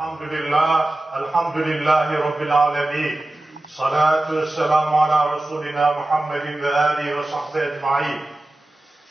الحمد لله الحمد لله رب العالمين صلاة والسلام على رسولنا محمد وآله وصحبه أجمعين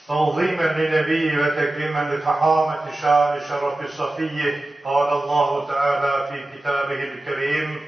توظيما لنبيه وتكريما لفحامة شان شرف صفيه قال الله تعالى في كتابه الكريم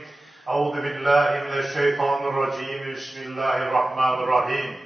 أعوذ بالله من الشيطان الرجيم بسم الله الرحمن الرحيم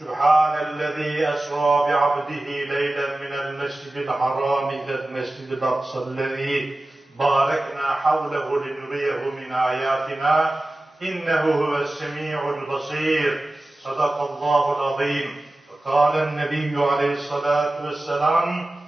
سبحان الذي أسرى بعبده ليلا من المسجد الحرام إلى المسجد الأقصى الذي باركنا حوله لنريه من آياتنا إنه هو السميع البصير صدق الله العظيم وقال النبي عليه الصلاة والسلام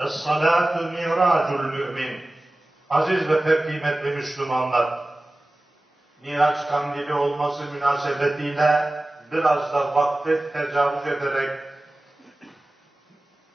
الصلاة ميراج المؤمن Aziz ve pek kıymetli Müslümanlar, Miraç kandili olması münasebetiyle biraz da vakti tecavüz ederek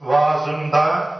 vaazımda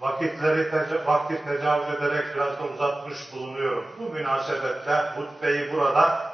vakitleri teca- vakti tecavüz ederek biraz da uzatmış bulunuyorum. Bu münasebetle hutbeyi burada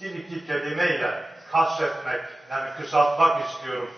bir iki kelimeyle kastetmek, yani kısaltmak istiyorum.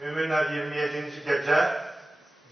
Müminler 27. gece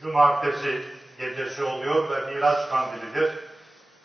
Cumartesi gecesi oluyor ve Miraç kandilidir.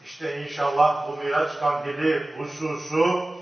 İşte inşallah bu Miraç kandili hususu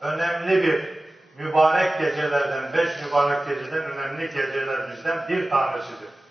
önemli bir mübarek gecelerden, beş mübarek geceden önemli gecelerimizden bir tanesidir.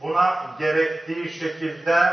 Buna gerektiği şekilde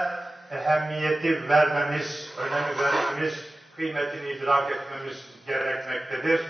ehemmiyeti vermemiz, önemi vermemiz, kıymetini idrak etmemiz gerekmektedir.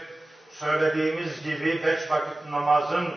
Söylediğimiz gibi beş vakit namazın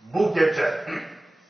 bu gece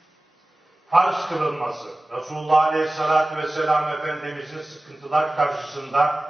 farz kılınması, Resulullah Aleyhisselatü Vesselam Efendimizin sıkıntılar karşısında,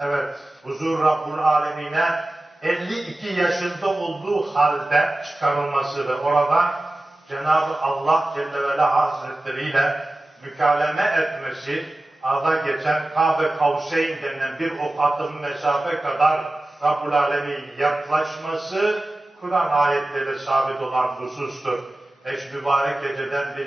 evet, huzur Rabbul Alemine 52 yaşında olduğu halde çıkarılması ve orada Cenab-ı Allah Celle ve Ala Hazretleri ile mükaleme etmesi, arada geçen Kabe Kavseyn denilen bir ok atım mesafe kadar Rabbul Alemin yaklaşması Kur'an ayetleriyle sabit olan husustur. Beş mübarek geceden bir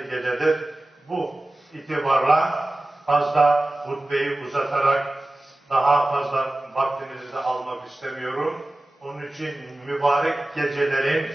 gecedir. Bu itibarla fazla hutbeyi uzatarak daha fazla vaktinizi de almak istemiyorum. Onun için mübarek gecelerin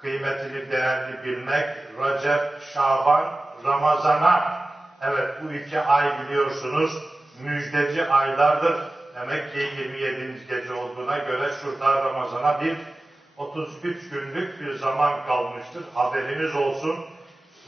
kıymetini, değerini bilmek, Recep, Şaban, Ramazan'a, evet bu iki ay biliyorsunuz müjdeci aylardır. Demek ki 27. gece olduğuna göre şurada Ramazan'a bir 33 günlük bir zaman kalmıştır. Haberiniz olsun.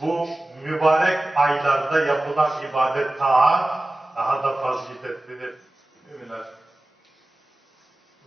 Bu mübarek aylarda yapılan ibadet taat daha da faziletlidir. Müminler,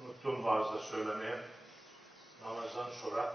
unuttum bazı söylemeye. Namazdan sonra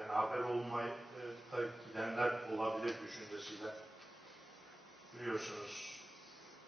yani haber olmayı da gidenler olabilir düşüncesiyle. Biliyorsunuz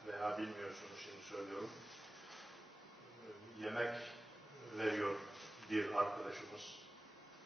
veya bilmiyorsunuz şimdi söylüyorum. Yemek veriyor bir arkadaşımız.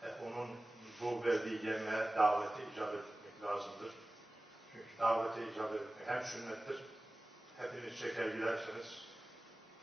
E, onun bu verdiği yemeğe davete icabet etmek lazımdır. Çünkü davete icabet etmek hem sünnettir, hepiniz çeker giderseniz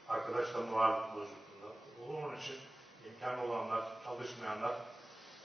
arkadaş da muhalif bozukluğunda. Onun için imkan olanlar, çalışmayanlar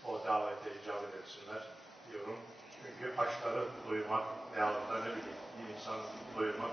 o davete icabet etsinler diyorum. Çünkü açları doyurmak veyahut da ne bileyim bir insanı doyurmak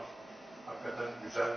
hakikaten güzel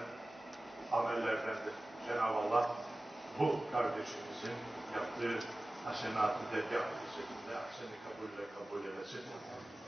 amellerdendir. Cenab-ı Allah bu kardeşimizin yaptığı hasenatı dergâh hizmetinde ahseni kabulle kabul eylesin.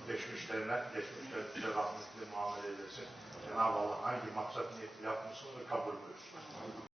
Geçmişlerine, geçmişlerimize rahmetli muamele eylesin. Cenab-ı Allah hangi maksat niyeti yapmışsa onu kabul buyursun.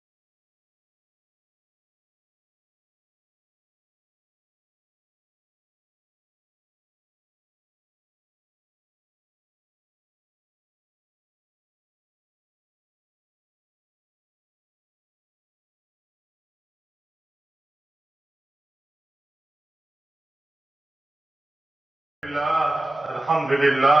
الحمد لله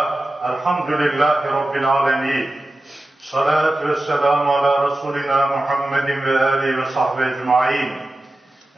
الحمد لله رب العالمين. صلاة والسلام على رسولنا محمد وآله وصحبه أجمعين.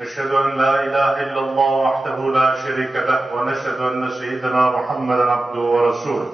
أشهد أن لا إله إلا الله وحده لا شريك له ونشهد أن سيدنا محمدا عبده ورسوله.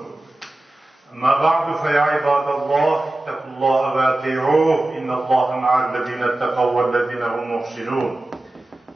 أما بعد فيا عباد الله اتقوا الله وأطيعوه إن الله مع الذين اتقوا والذين هم محسنون.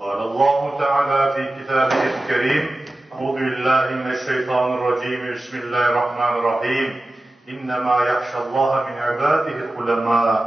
قال الله تعالى في كتابه الكريم أعوذ بالله من الشيطان الرجيم بسم الله الرحمن الرحيم إنما يخشى الله من عباده العلماء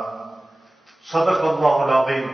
صدق الله العظيم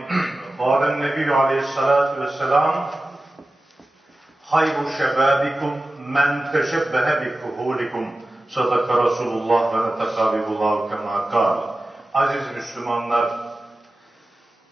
قال النبي عليه الصلاة والسلام hayru şebabikum men teşebbehe bi kuhulikum. Sadaka Resulullah ve netekabibullahu kema kal. Aziz Müslümanlar,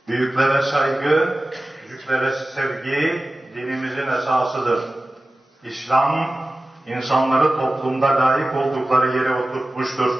büyüklere saygı, küçüklere sevgi dinimizin esasıdır. İslam, insanları toplumda layık oldukları yere oturtmuştur.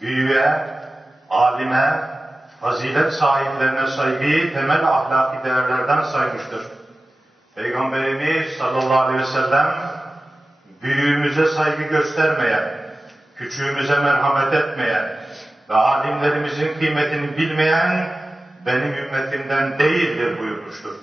Büyüye, alime, fazilet sahiplerine saygıyı temel ahlaki değerlerden saymıştır. Peygamberimiz sallallahu aleyhi ve sellem büyüğümüze saygı göstermeyen, küçüğümüze merhamet etmeyen ve alimlerimizin kıymetini bilmeyen benim ümmetimden değildir buyurmuştur.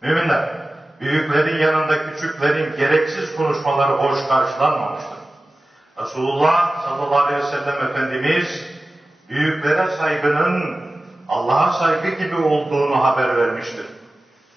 Müminler, büyüklerin yanında küçüklerin gereksiz konuşmaları hoş karşılanmamıştır. Resulullah sallallahu aleyhi ve sellem Efendimiz büyüklere saygının Allah'a saygı gibi olduğunu haber vermiştir.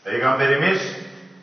Peygamberimiz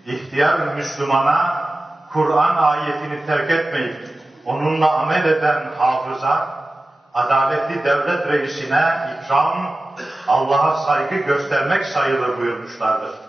ihtiyar Müslümana Kur'an ayetini terk etmeyip onunla amel eden hafıza, adaletli devlet reisine ikram, Allah'a saygı göstermek sayılır buyurmuşlardır.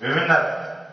Müminler,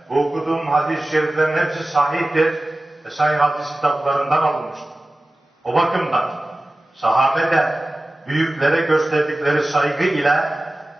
bu okuduğum hadis-i şeriflerin hepsi sahihtir ve hadis kitaplarından alınmıştır. O bakımdan sahabe büyüklere gösterdikleri saygı ile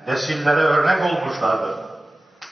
nesillere örnek olmuşlardır.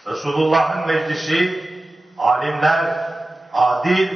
Resulullah'ın meclisi alimler, adil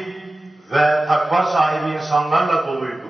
ve takva sahibi insanlarla doluydu.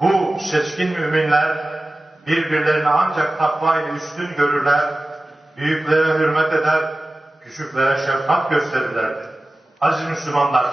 Bu seçkin müminler birbirlerini ancak takva ile üstün görürler, büyüklere hürmet eder, küçüklere şefkat gösterirlerdi. Aziz Müslümanlar,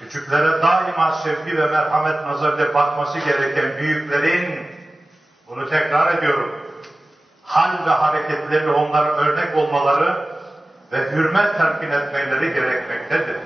küçüklere daima sevgi ve merhamet nazarıyla bakması gereken büyüklerin, bunu tekrar ediyorum, hal ve hareketleriyle onlara örnek olmaları ve hürmet terkin etmeleri gerekmektedir.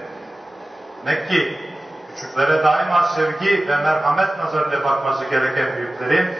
Mekki, küçüklere daima sevgi ve merhamet nazarıyla bakması gereken büyüklerin,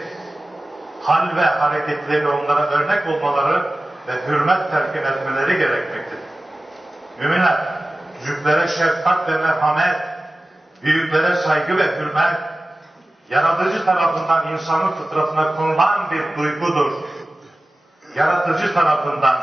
hal ve hareketleriyle onlara örnek olmaları ve hürmet terkin etmeleri gerekmektedir. Müminler, küçüklere şefkat ve merhamet, büyüklere saygı ve hürmet, yaratıcı tarafından insanın fıtratına konulan bir duygudur. Yaratıcı tarafından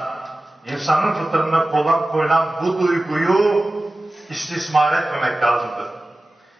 insanın fıtratına konulan bu duyguyu istismar etmemek lazımdır.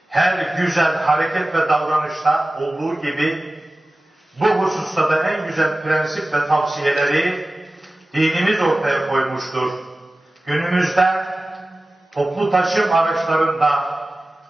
Her güzel hareket ve davranışta olduğu gibi bu hususta da en güzel prensip ve tavsiyeleri dinimiz ortaya koymuştur. Günümüzde toplu taşım araçlarında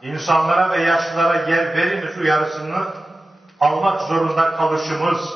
insanlara ve yaşlılara yer veriniz uyarısını almak zorunda kalışımız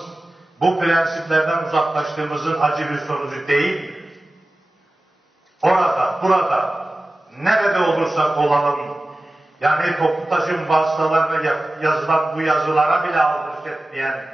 bu prensiplerden uzaklaştığımızın acı bir sonucu değil. Orada, burada, nerede olursak olalım, yani toplu taşım vasıtalarına yazılan bu yazılara bile aldırış etmeyen,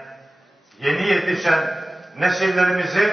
yeni yetişen nesillerimizin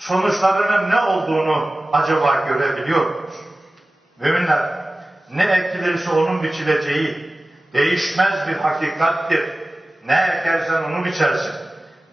sonuçlarının ne olduğunu acaba görebiliyor muyuz? Müminler, ne ekilirse onun biçileceği değişmez bir hakikattir. Ne ekersen onu biçersin.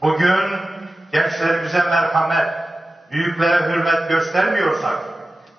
Bugün gençlerimize merhamet, büyüklere hürmet göstermiyorsak,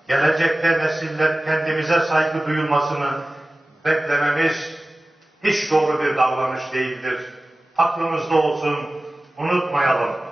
gelecekte nesiller kendimize saygı duyulmasını beklememiz hiç doğru bir davranış değildir. Aklımızda olsun, unutmayalım.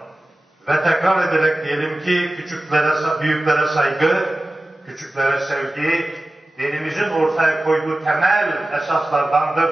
Ve tekrar ederek diyelim ki küçüklere, büyüklere saygı, küçüklere sevgi, dinimizin ortaya koyduğu temel esaslardandır.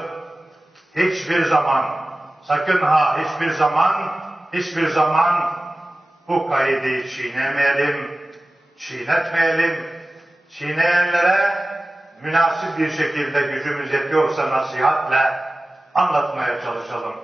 Hiçbir zaman, sakın ha hiçbir zaman, hiçbir zaman bu kaideyi çiğnemeyelim, çiğnetmeyelim. Çiğneyenlere münasip bir şekilde gücümüz yetiyorsa nasihatle anlatmaya çalışalım.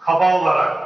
Kaba olarak,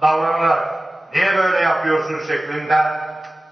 davranarak, niye böyle yapıyorsun şeklinde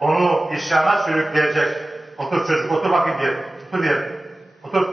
onu isyana sürükleyecek. Otur çocuk, otur bakayım diye. Otur diye. Otur.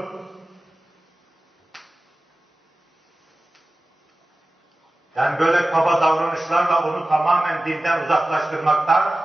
Yani böyle kaba davranışlarla onu tamamen dinden uzaklaştırmakta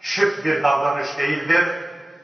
şık bir davranış değildir.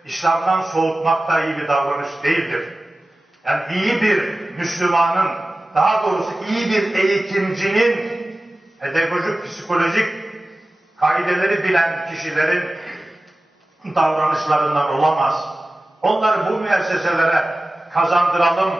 İslam'dan soğutmak da iyi bir davranış değildir. Yani iyi bir Müslümanın, daha doğrusu iyi bir eğitimcinin pedagojik, psikolojik kaideleri bilen kişilerin davranışlarından olamaz. Onları bu müesseselere kazandıralım,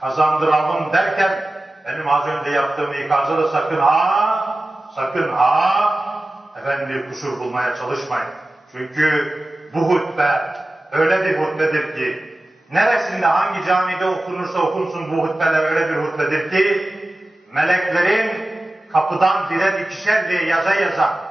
kazandıralım derken benim az önce yaptığım ikazı da sakın ha, sakın ha efendim bir kusur bulmaya çalışmayın. Çünkü bu hutbe öyle bir hutbedir ki neresinde hangi camide okunursa okunsun bu hutbeler öyle bir hutbedir ki meleklerin kapıdan birer ikişer diye yaza yaza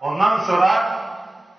ondan sonra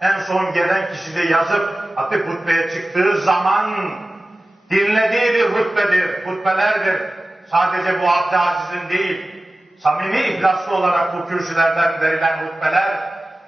en son gelen kişi de yazıp hatip hutbeye çıktığı zaman dinlediği bir hutbedir, hutbelerdir. Sadece bu Abdülaziz'in değil, samimi ihlaslı olarak bu kürsülerden verilen hutbeler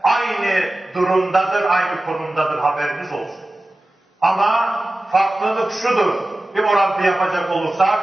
aynı durumdadır, aynı konumdadır haberiniz olsun. Ama farklılık şudur, bir orantı yapacak olursak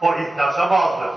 o ihlasa bağlıdır.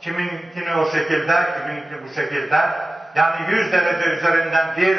Kiminkini o şekilde, kiminkini bu şekilde. Yani 100 derece üzerinden bir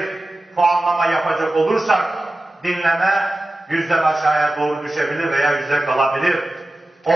puanlama yapacak olursak dinleme yüzden aşağıya doğru düşebilir veya yüzde kalabilir. O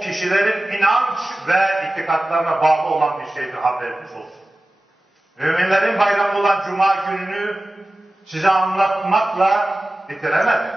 kişilerin inanç ve itikatlarına bağlı olan bir şeydir haberiniz olsun. Müminlerin bayramı olan Cuma gününü size anlatmakla bitiremedim.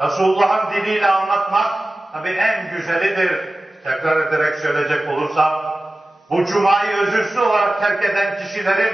Resulullah'ın diliyle anlatmak tabi en güzelidir. Tekrar ederek söyleyecek olursam, bu Cuma'yı özürsüz olarak terk eden kişilerin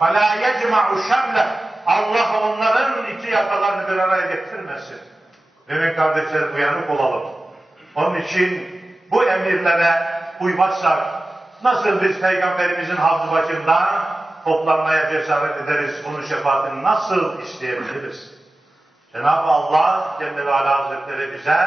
فَلَا يَجْمَعُ شَمْلَ Allah onların iki yakalarını bir araya getirmesin. Mümin kardeşlerim uyanık olalım. Onun için bu emirlere uymazsak nasıl biz Peygamberimizin havzu başında toplanmaya cesaret ederiz, onun şefaatini nasıl isteyebiliriz? Cenab-ı Allah Celle ve Ala Hazretleri bize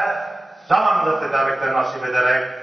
zamanında tedarikler nasip ederek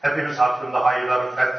hepimiz hakkında hayırları fet,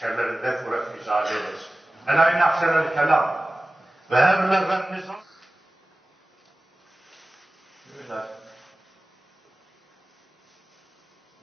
şerleri def ve izale eylesin. Ela in ahsenel kelam ve emleven nizam. Müminler,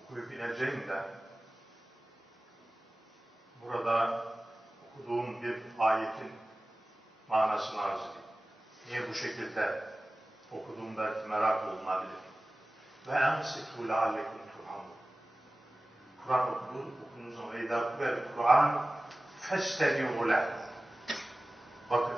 okuyup ineceğim de burada okuduğum bir ayetin manasını arz edeyim. Niye bu şekilde okuduğum belki merak olunabilir. Ve leallekum turhamun. Kur'an okuduğu, okuduğunuz zaman اِذَا قُبَلْ Kur'an فَاسْتَمِعُوا لَهُ Bakın.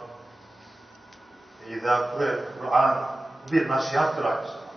اِذَا قُبَلْ Kur'an bir nasihattır aynı zamanda.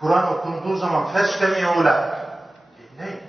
Kur'an okunduğu zaman فَاسْتَمِعُوا لَهُ Dinleyin.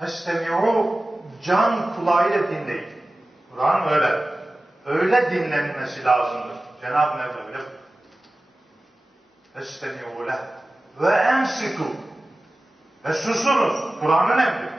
فَاسْتَمِعُوا can kulağıyla dinleyin. Kur'an öyle. Öyle dinlenmesi lazımdır. Cenab-ı Mevla öyle Estemi'u leh ve ensitu ve susunuz. Kur'an'ın emri.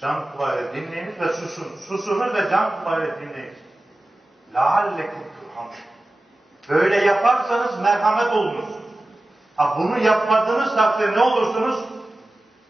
Can kulağıyla dinleyiniz ve susunuz. Susunuz ve can kulağıyla dinleyiniz. لَعَلَّكُمْ تُرْحَمُونَ Böyle yaparsanız merhamet olunuz. Ha bunu yapmadığınız takdirde ne olursunuz?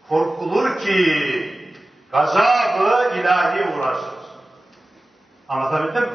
Korkulur ki gazabı ilahi uğrarsınız. Anlatabildim mi?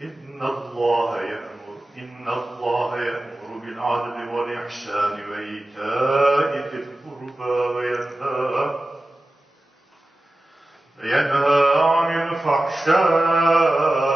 إن الله يأمر إن الله يأمر بالعدل والإحسان وإيتاء ذي القربى وينهى وينهى عن الفحشاء